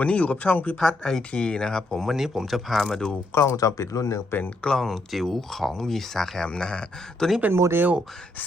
วันนี้อยู่กับช่องพิพัฒน์ไอทีนะครับผมวันนี้ผมจะพามาดูกล้องจอปิดรุ่นหนึ่งเป็นกล้องจิ๋วของ v s a c a m นะฮะ ตัวนี้เป็นโมเดล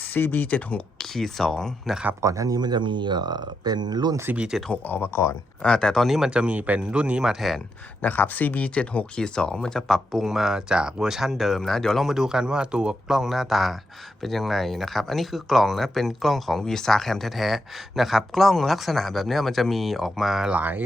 CB76 ขีด2นะครับ ก่อนหน้านี้มันจะมีเอ่อเป็นรุ่น CB76 ออกมาก่อนอ่าแต่ตอนนี้มันจะมีเป็นรุ่นนี้มาแทนนะครับ CB76 ขีด2มันจะปรับปรุงมาจากเวอร์ชั่นเดิมนะ เดี๋ยวเรามาดูกันว่าตัวกล้องหน้าตาเป็นยังไงนะครับ อันนี้คือกล่องนะเป็นกล้องของ v s a c a m แท้ๆนะครับ กล้องลักษณะแบบนี้มันจะมีออกมาหลาย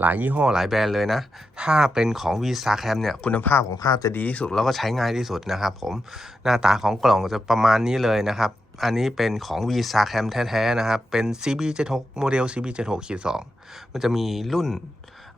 หลายยี่ห้อหลายแบรนด์เลยนะ ถ้าเป็นของ v s a c a m เนี่ยคุณภาพของภาพจะดีที่สุดแล้วก็ใช้ง่ายที่สุดนะครับผมหน้าตาของกล่องจะประมาณนี้เลยนะครับอันนี้เป็นของ v s a c a m แท้ๆนะครับ เป็น CB76 โมเดล CB76 ขีด2มันจะมีรุ่น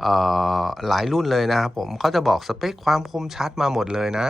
เอ่อหลายรุ่นเลยนะครับผมเขาจะบอกสเปคความคมชัดมาหมดเลยนะ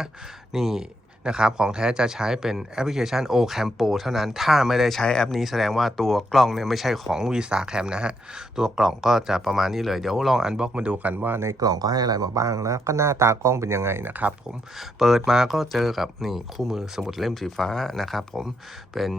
นี่ นะครับของแท้จะใช้เป็นแอปพลิเคชัน Ocam Pro เท่านั้นถ้าไม่ได้ใช้แอปนี้แสดงว่าตัวกล้องเนี่ยไม่ใช่ของ v s a c a m นะฮะ ตัวกล่องก็จะประมาณนี้เลย เดี๋ยวลองอันบ็อกมาดูกันว่าในกล่องก็ให้อะไรมาบ้างนะก็หน้าตากล้องเป็นยังไงนะครับผมเปิดมาก็เจอกับนี่คู่มือสมุดเล่มสีฟ้านะครับผมเป็น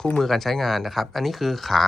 คู่มือการใช้งานนะครับ อันนี้คือขา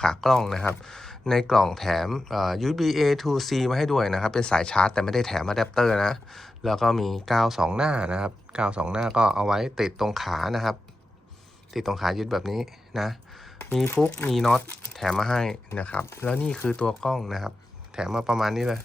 ขากล้องนะครับ ในกล่องแถม USB A to C มาให้ด้วยนะครับ เป็นสายชาร์จแต่ไม่ได้แถมอะแดปเตอร์นะ แล้วก็มีกาวสองหน้านะครับกาวสองหน้าก็เอาไว้ติดตรงขานะครับ ติดตรงขายึดแบบนี้นะ มีฟุกมีน็อตแถมมาให้นะครับ แล้วนี่คือตัวกล้องนะครับ แถมมาประมาณนี้เลย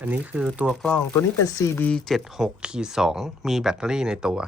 อันนี้คือตัวกล้องตัวนี้เป็น CB 7 6ขีด2มีแบตเตอรี่ในตัว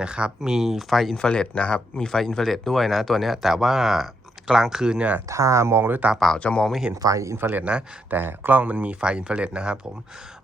นะครับ มีไฟอินฟราเรดนะครับ มีไฟอินฟราเรดด้วยนะตัวนี้แต่ว่า กลางคืนเนี่ยถ้ามองด้วยตาเปล่าจะมองไม่เห็นไฟอินฟราเรดนะ แต่กล้องมันมีไฟอินฟราเรดนะครับผม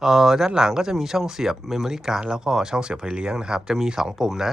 เอ่อด้านหลังก็จะมีช่องเสียบเมมโมรี่การ์ดแล้วก็ช่องเสียบไฟเลี้ยงนะครับ จะมี 2 ปุ่มนะ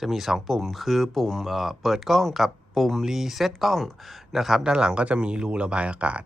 จะมี 2 ปุ่ม คือปุ่มเอ่อเปิดกล้องกับปุ่มรีเซ็ตกล้องนะครับ ด้านหลังก็จะมีรูระบายอากาศ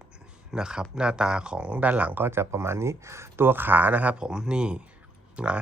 นะครับ หน้าตาของด้านหลังก็จะประมาณนี้ตัวขานะครับผมนี่นะ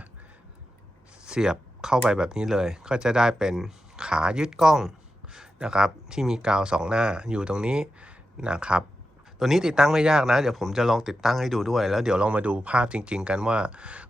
เสียบเข้าไปแบบนี้เลย ก็จะได้เป็นขายึดกล้อง นะครับที่มีกาวสองหน้าอยู่ตรงนี้นะครับ ตัวนี้ติดตั้งไม่ยากนะ เดี๋ยวผมจะลองติดตั้งให้ดูด้วย แล้วเดี๋ยวลองมาดูภาพจริง ๆ กันว่า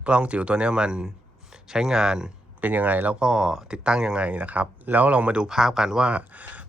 กล้องจิ๋วตัวนี้มันใช้งานเป็นยังไงแล้วก็ติดตั้งยังไงนะครับ แล้วลองมาดูภาพกันว่า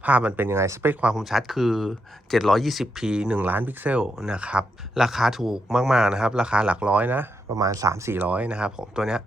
ภาพมันเป็นยังไง สเปคความคมชัดคือ 720p 1 ล้านพิกเซลนะครับ ราคาถูกมาก ๆ นะครับ ราคาหลักร้อยนะ ประมาณ 3-400 นะครับผมตัวเนี้ย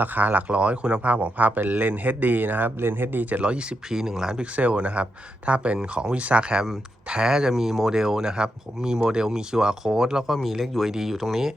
ราคาหลักร้อยคุณภาพของภาพเป็นเลนส์ HD นะครับเลนส์ HD 720p 1 ล้านพิกเซลนะครับ ถ้าเป็นของ v i s a c a m แท้จะมีโมเดลนะครับ ผมมีโมเดลมี QR code แล้วก็มีเลข UID อยู่ตรงนี้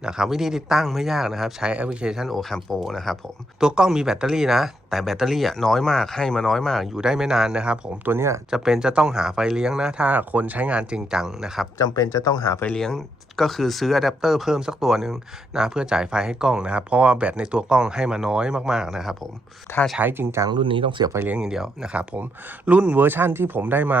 นะครับวิธีติดตั้งไม่ยากนะครับ ใช้แอปพลิเคชัน Ocam Pro นะครับผมตัวกล้องมีแบตเตอรี่นะ แต่แบตเตอรี่อะน้อยมากให้มาน้อยมากอยู่ได้ไม่นานนะครับผมตัวเนี้ยจะเป็นจะต้องหาไฟเลี้ยงนะ ถ้าคนใช้งานจริงจังนะครับจำเป็นจะต้องหาไฟเลี้ยงก็คือซื้ออะแดปเตอร์เพิ่มสักตัวหนึ่งนะเพื่อจ่ายไฟให้กล้องนะครับ เพราะว่าแบตในตัวกล้องให้มาน้อยมากๆนะครับผมถ้าใช้จริงจังรุ่นนี้ต้องเสียบไฟเลี้ยงอย่างเดียวนะครับผมรุ่นเวอร์ชั่นที่ผมได้มา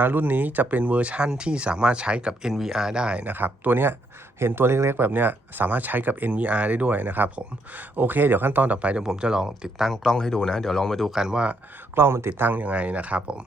รุ่นนี้จะเป็นเวอร์ชั่นที่สามารถใช้กับ NVR ได้นะครับตัวเนี้ย เห็นตัวเล็กๆ แบบเนี้ยสามารถใช้กับ NVR ได้ด้วยนะครับผมโอเค เดี๋ยวขั้นตอนต่อไปเดี๋ยวผมจะลองติดตั้งกล้องให้ดูนะ เดี๋ยวลองมาดูกันว่ากล้องมันติดตั้งยังไงนะครับผม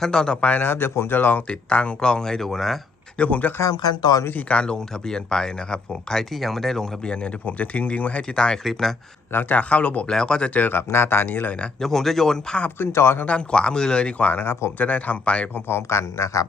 ขั้นตอนต่อไปนะครับเดี๋ยวผมจะลองติดตั้งกล้องให้ดูนะเดี๋ยวผมจะข้ามขั้นตอนวิธีการลงทะเบียนไปนะครับผมใครที่ยังไม่ได้ลงทะเบียนเนี่ยเดี๋ยวผมจะทิ้งลิงก์ไว้ให้ที่ใต้คลิปนะ หลังจากเข้าระบบแล้วก็จะเจอกับหน้าตานี้เลยนะ เดี๋ยวผมจะโยนภาพขึ้นจอทางด้านขวามือเลยดีกว่านะครับผมจะได้ทำไปพร้อม ๆ กันนะครับ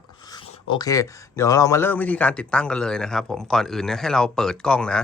โอเค เดี๋ยวเรามาเริ่มวิธีการติดตั้งกันเลยนะครับ ผมก่อนอื่นเนี่ยให้เราเปิดกล้องนะ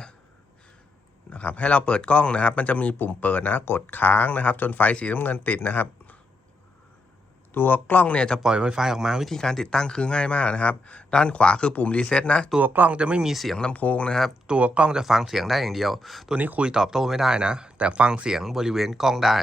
นะครับให้เราเปิดกล้องนะครับ มันจะมีปุ่มเปิดนะ กดค้างนะครับ จนไฟสีน้ำเงินติดนะครับ ตัวกล้องเนี่ยจะปล่อย Wi-Fi ออกมาวิธีการติดตั้งคือง่ายมากนะครับ ด้านขวาคือปุ่มรีเซ็ตนะ ตัวกล้องจะไม่มีเสียงลำโพงนะครับ ตัวกล้องจะฟังเสียงได้อย่างเดียว ตัวนี้คุยตอบโต้ไม่ได้นะ แต่ฟังเสียงบริเวณกล้องได้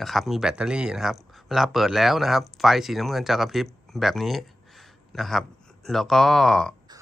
นะครับ มีแบตเตอรี่นะครับ เวลาเปิดแล้วนะครับ ไฟสีน้ำเงินจะกระพริบแบบนี้นะครับ แล้วก็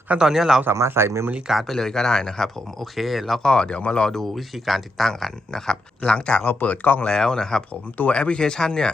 ขั้นตอนนี้เราสามารถใส่เมมโมรี่การ์ดไปเลยก็ได้นะครับผมโอเค แล้วก็เดี๋ยวมารอดูวิธีการติดตั้งกันนะครับหลังจากเราเปิดกล้องแล้วนะครับผมตัวแอปพลิเคชันเนี่ย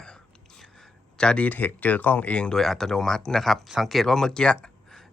จะดีเทคเจอกล้องเองโดยอัตโนมัตินะครับ สังเกตว่าเมื่อกี้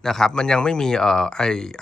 นะครับ มันยังไม่มีเอ่อไอ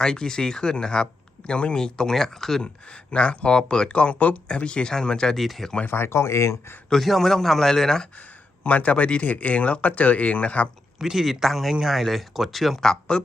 IPC ขึ้นนะครับ ยังไม่มีตรงเนี้ยขึ้นนะ พอเปิดกล้องปุ๊บแอปพลิเคชันมันจะดีเทค Wi-Fi กล้องเอง โดยที่เราไม่ต้องทำอะไรเลยนะ มันจะไปดีเทคเองแล้วก็เจอเองนะครับ วิธีติดตั้งง่ายๆ เลย กดเชื่อมกลับปุ๊บ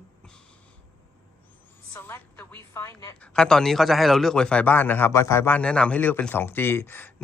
Select the Wi-Fi net ขั้นตอนนี้เขาจะให้เราเลือก Wi-Fi บ้านนะครับ Wi-Fi บ้านแนะนำให้เลือกเป็น 2G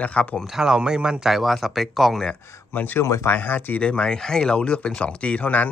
นะครับผมถ้าเราไม่มั่นใจว่าสเปคกล้องเนี่ย มันเชื่อม Wi-Fi 5G ได้ไหม ให้เราเลือกเป็น 2G เท่านั้น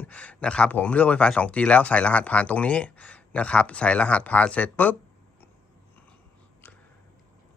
นะครับผมเลือก Wi-Fi 2G แล้วใส่รหัสผ่านตรงนี้นะครับ ใส่รหัสผ่านเสร็จปุ๊บ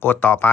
กดต่อไป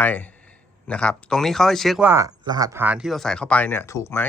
นะครับ ตรงนี้เขาให้เช็คว่ารหัสผ่านที่เราใส่เข้าไปเนี่ยถูกไหม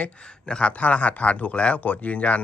นะครับ ถ้ารหัสผ่านถูกแล้วกดยืนยัน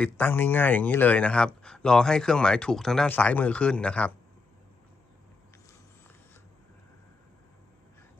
ติดตั้งง่ายๆอย่างนี้เลยนะครับ รอให้เครื่องหมายถูกทางด้านซ้ายมือขึ้นนะครับ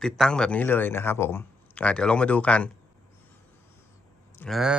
ติดตั้งแบบนี้เลยนะครับผมเดี๋ยวลองมาดูกัน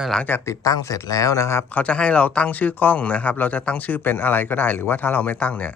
หลังจากติดตั้งเสร็จแล้วนะครับ เขาจะให้เราตั้งชื่อกล้องนะครับ เราจะตั้งชื่อเป็นอะไรก็ได้ หรือว่าถ้าเราไม่ตั้งเนี่ย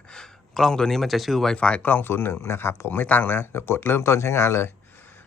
กล้องตัวนี้มันจะชื่อ Wi-Fi กล้อง 01 นะครับ ผมไม่ตั้งนะจะกดเริ่มต้นใช้งานเลย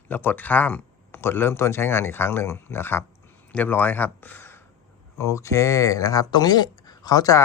แล้วกดข้ามกดเริ่มต้นใช้งานอีกครั้งหนึ่งนะครับ เรียบร้อยครับ โอเคนะครับ ตรงนี้เขาจะ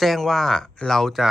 แจ้งว่าเราจะ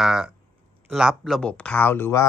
รับระบบคาวหรือว่า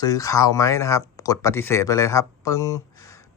ซื้อคาวไหมนะครับ กดปฏิเสธไปเลยครับ ปึ้ง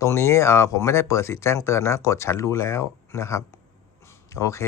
ตรงนี้เออผมไม่ได้เปิดสิทธิ์แจ้งเตือนนะ กดฉันรู้แล้วนะครับ โอเค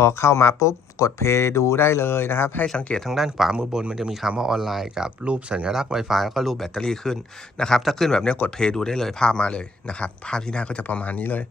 พอเข้ามาปุ๊บกดเพย์ดูได้เลยนะครับ ให้สังเกตทางด้านขวามือบน มันจะมีคำว่าออนไลน์กับรูปสัญลักษณ์ Wi-Fi แล้วก็รูปแบตเตอรี่ขึ้นนะครับถ้าขึ้นแบบนี้กดเพย์ดูได้เลยภาพมาเลยนะครับภาพที่ได้ก็จะประมาณนี้เลย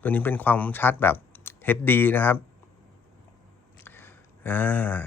ตัวนี้เป็นความชัดแบบ HD นะครับ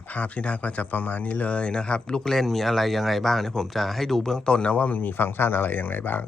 ภาพที่ได้ก็จะประมาณนี้เลยนะครับ ลูกเล่นมีอะไรยังไงบ้างเดี๋ยวผมจะให้ดูเบื้องต้นนะว่ามันมีฟังก์ชันอะไรยังไงบ้าง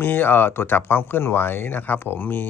มีตรวจจับความเคลื่อนไหวนะครับ ผมมี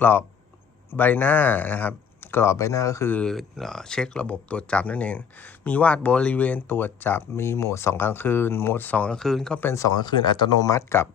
กรอบ ใบหน้านะครับ กรอบใบหน้าก็คือเอเช็คระบบตรวจจับนั่นเอง มีวาดบริเวณตรวจจับมีโหมด 2 กลางคืน โหมด 2 กลางคืนก็เป็น 2 กลางคืนอัตโนมัติกับ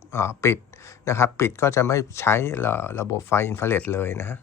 ปิดนะครับ ปิดก็จะไม่ใช้ระบบไฟอินฟราเรดเลยนะ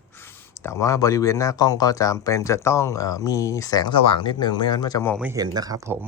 แต่ว่าบริเวณหน้ากล้องก็จำเป็นจะต้องออมีแสงสว่างนิดนึงไม่งั้นมันจะมองไม่เห็นนะครับผม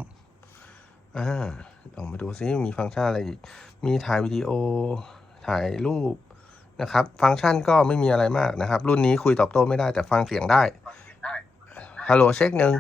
อ่าลองมาดูซิมีฟังก์ชันอะไรอีก มีถ่ายวิดีโอ ถ่ายรูป นะครับ ฟังก์ชันก็ไม่มีอะไรมากนะครับ รุ่นนี้คุยตอบโต้ไม่ได้แต่ฟังเสียงได้ฮัลโหลเช็คหนึ่ง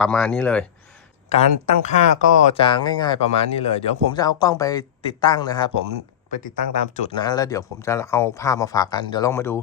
ประมาณนี้เลย การตั้งค่าก็จะง่าย ๆ ประมาณนี้เลย เดี๋ยวผมจะเอากล้องไปติดตั้งนะครับผมไปติดตั้งตามจุดนะ แล้วเดี๋ยวผมจะเอาภาพมาฝากกัน เดี๋ยวลองมาดู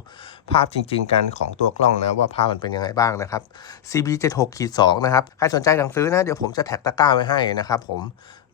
ภาพจริง ๆ กันของตัวกล้องนะ ว่าภาพมันเป็นยังไงบ้างนะครับ CB76 ขีด2นะครับ ใครสนใจสั่งซื้อนะ เดี๋ยวผมจะแท็กตะกร้าไว้ให้นะครับผม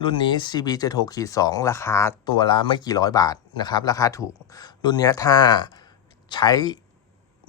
รุ่นนี้ CB76 ขีด2ราคาตัวละไม่กี่ร้อยบาทนะครับ ราคาถูก รุ่นนี้ถ้าใช้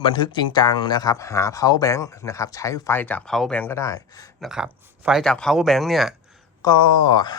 บันทึกจริงจังนะครับ หา power bank นะครับ ใช้ไฟจาก power bank ก็ได้นะครับ ไฟจาก power bank เนี่ย ก็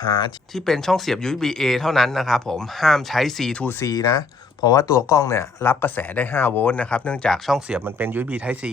หาที่เป็นช่องเสียบ USB A เท่านั้นนะครับผมห้ามใช้ C to C นะ เพราะว่าตัวกล้องเนี่ยรับกระแสได้ 5 โวลต์นะครับ เนื่องจากช่องเสียบมันเป็น USB Type C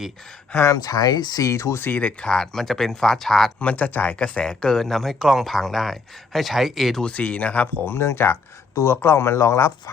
ห้ามใช้ C to C เด็ดขาด มันจะเป็นฟาสชาร์จ มันจะจ่ายกระแสเกินทำให้กล้องพังได้ ให้ใช้ A to C นะครับผม เนื่องจากตัวกล้องมันรองรับไฟ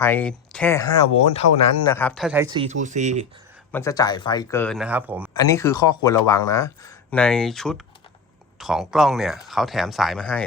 แค่ 5 โวลต์เท่านั้นนะครับ ถ้าใช้ C to C มันจะจ่ายไฟเกินนะครับผม อันนี้คือข้อควรระวังนะ ในชุดของกล้องเนี่ยเขาแถมสายมาให้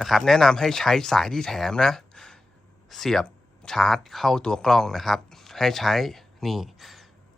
นะครับ แนะนำให้ใช้สายที่แถมนะ เสียบ ชาร์จเข้าตัวกล้องนะครับ ให้ใช้นี่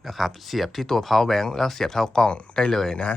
นะครับ เสียบที่ตัว power bank แล้วเสียบเข้ากล้องได้เลยนะ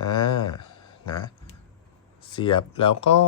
อ่านะเสียบแล้วก็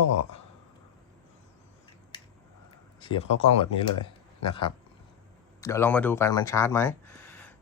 เสียบเข้ากล้องแบบนี้เลยนะครับ เดี๋ยวลองมาดูกันมันชาร์จไหม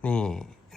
นี่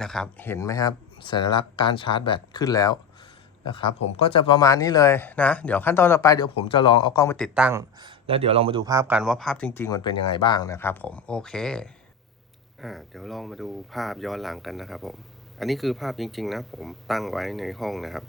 นะครับ เห็นไหมครับสัญลักษณ์การชาร์จแบตขึ้นแล้ว นะครับผมก็จะประมาณนี้เลยนะ เดี๋ยวขั้นตอนต่อไปเดี๋ยวผมจะลองเอากล้องไปติดตั้ง แล้วเดี๋ยวลองมาดูภาพกันว่าภาพจริง ๆ มันเป็นยังไงบ้างนะครับผมโอเคอ่าเดี๋ยวลองมาดูภาพย้อนหลังกันนะครับผม อันนี้คือภาพจริง ๆ นะ ผมตั้งไว้ในห้องนะครับ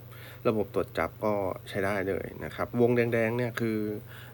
ระบบตรวจจับก็ใช้ได้เลยนะครับ วงแดงๆเนี่ยคือ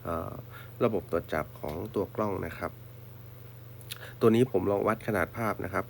อระบบตรวจจับของตัวกล้องนะครับ ตัวนี้ผมลองวัดขนาดภาพนะครับ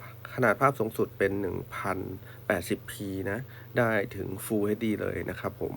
นาดภาพสูงสุดเป็น 1080p นะ ได้ถึง Full HD เลยนะครับผม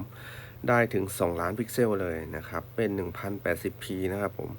ได้ถึง 2 ล้านพิกเซลเลยนะครับ เป็น 1080p นะครับผม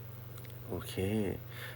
โอเค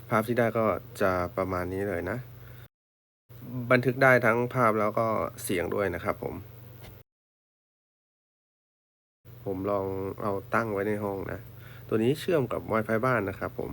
ภาพที่ได้ก็จะประมาณนี้เลยนะ บันทึกได้ทั้งภาพแล้วก็เสียงด้วยนะครับผม ผมลองเอาตั้งไว้ในห้องนะ ตัวนี้เชื่อมกับ Wi-Fi บ้านนะครับผม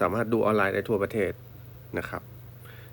สามารถดูออนไลน์ได้ทั่วประเทศนะครับ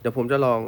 เดี๋ยวผมจะลอง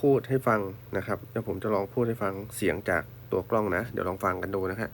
พูดให้ฟังนะครับ เดี๋ยวผมจะลองพูดให้ฟังเสียงจากตัวกล้องนะ เดี๋ยวลองฟังกันดูนะฮะ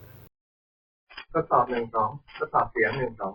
ทดสอบหนึ่งสองทดสอบเสียงหนึ่งสอง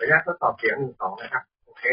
ระยะทดสอบเสียงหนึ่งสองนะครับ โอเค